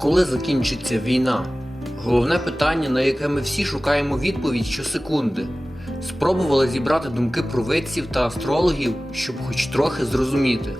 Коли закінчиться війна? Головне питання, на яке ми всі шукаємо відповідь щосекунди. Спробували зібрати думки провидців та астрологів, щоб хоч трохи зрозуміти.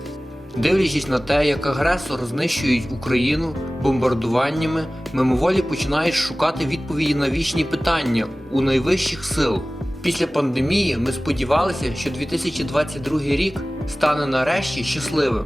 Дивлячись на те, як агресор знищують Україну бомбардуваннями, мимоволі починаєш шукати відповіді на вічні питання у найвищих сил. Після пандемії ми сподівалися, що 2022 рік стане нарешті щасливим.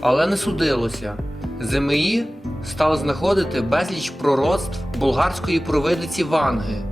Але не судилося. ЗМІ стали знаходити безліч пророцтв болгарської провидиці Ванги,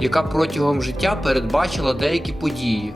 яка протягом життя передбачила деякі події.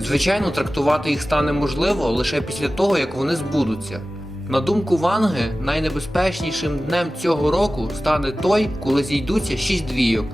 Звичайно, трактувати їх стане можливо лише після того, як вони збудуться. На думку Ванги, найнебезпечнішим днем цього року стане той, коли зійдуться шість двійок.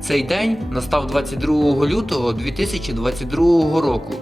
Цей день настав 22 лютого 2022 року.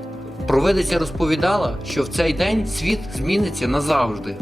Провидиця розповідала, що в цей день світ зміниться назавжди.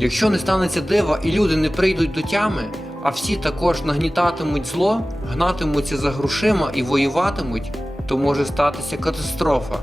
Якщо не станеться дива і люди не прийдуть до тями, а всі також нагнітатимуть зло, гнатимуться за грошима і воюватимуть, то може статися катастрофа,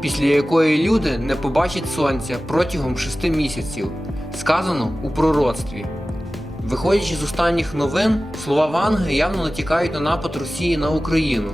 після якої люди не побачать сонця протягом шести місяців, сказано у пророцтві. Виходячи з останніх новин, слова Ванги явно натякають на напад Росії на Україну.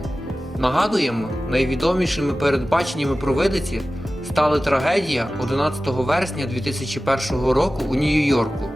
Нагадуємо, найвідомішими передбаченнями провидиці стали трагедія 11 вересня 2001 року у Нью-Йорку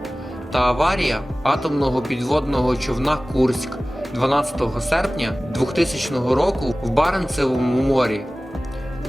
та аварія атомного підводного човна Курськ 12 серпня 2000 року в Баренцевому морі.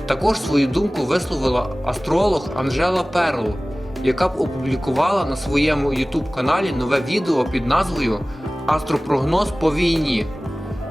Також свою думку висловила астролог Анжела Перл, яка б опублікувала на своєму YouTube каналі нове відео під назвою Астропрогноз по війні.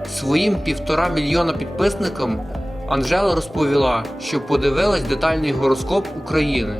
Своїм півтора мільйона підписникам Анжела розповіла, що подивилась детальний гороскоп України.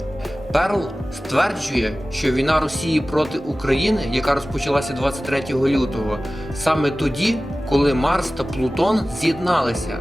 Перл стверджує, що війна Росії проти України, яка розпочалася 23 лютого, саме тоді, коли Марс та Плутон з'єдналися.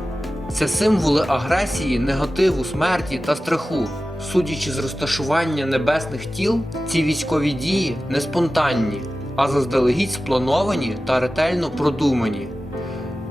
Це символи агресії, негативу, смерті та страху. Судячи з розташування небесних тіл, ці військові дії не спонтанні, а заздалегідь сплановані та ретельно продумані.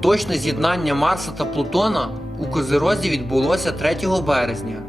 Точне з'єднання Марса та Плутона у Козирозі відбулося 3 березня.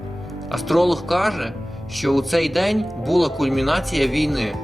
Астролог каже, що у цей день була кульмінація війни.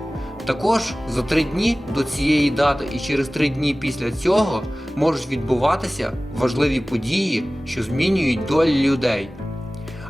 Також за три дні до цієї дати і через три дні після цього можуть відбуватися важливі події, що змінюють долі людей.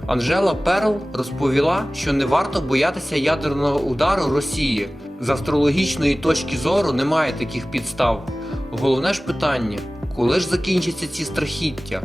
Анжела Перл розповіла, що не варто боятися ядерного удару Росії. З астрологічної точки зору немає таких підстав. Головне ж питання, коли ж закінчаться ці страхіття?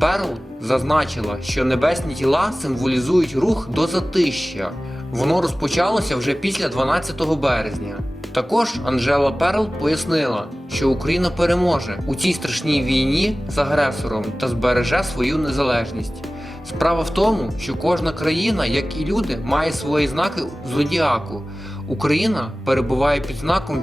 Перл зазначила, що небесні тіла символізують рух до затища. Воно розпочалося вже після 12 березня. Також Анжела Перл пояснила, що Україна переможе у цій страшній війні з агресором та збереже свою незалежність. Справа в тому, що кожна країна, як і люди, має свої знаки зодіаку. Україна перебуває під знаком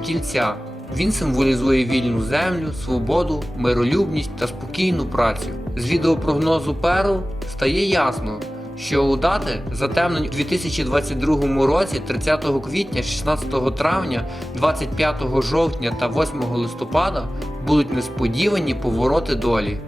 тільця. Він символізує вільну землю, свободу, миролюбність та спокійну працю. З відеопрогнозу Перл стає ясно, що у дати затемнень у 2022 році 30 квітня, 16 травня, 25 жовтня та 8 листопада будуть несподівані повороти долі.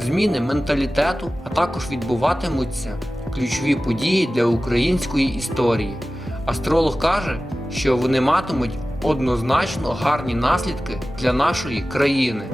Зміни менталітету, а також відбуватимуться ключові події для української історії. Астролог каже, що вони матимуть однозначно гарні наслідки для нашої країни.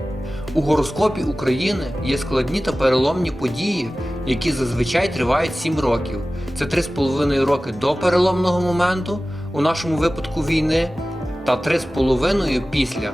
У гороскопі України є складні та переломні події, які зазвичай тривають 7 років. Це 3,5 роки до переломного моменту, у нашому випадку війни, та 3,5 після.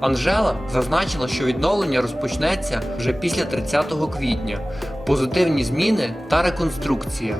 Анжела зазначила, що відновлення розпочнеться вже після 30 квітня, позитивні зміни та реконструкція.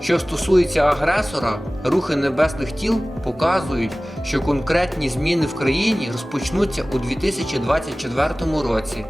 Що стосується агресора, рухи небесних тіл показують, що конкретні зміни в країні розпочнуться у 2024 році.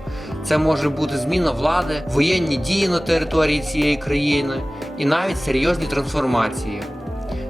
Це може бути зміна влади, воєнні дії на території цієї країни і навіть серйозні трансформації.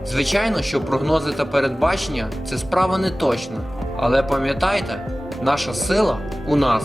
Звичайно, що прогнози та передбачення це справа не точна, але пам'ятайте, наша сила у нас.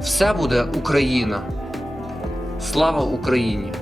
Все буде Україна. Слава Україні!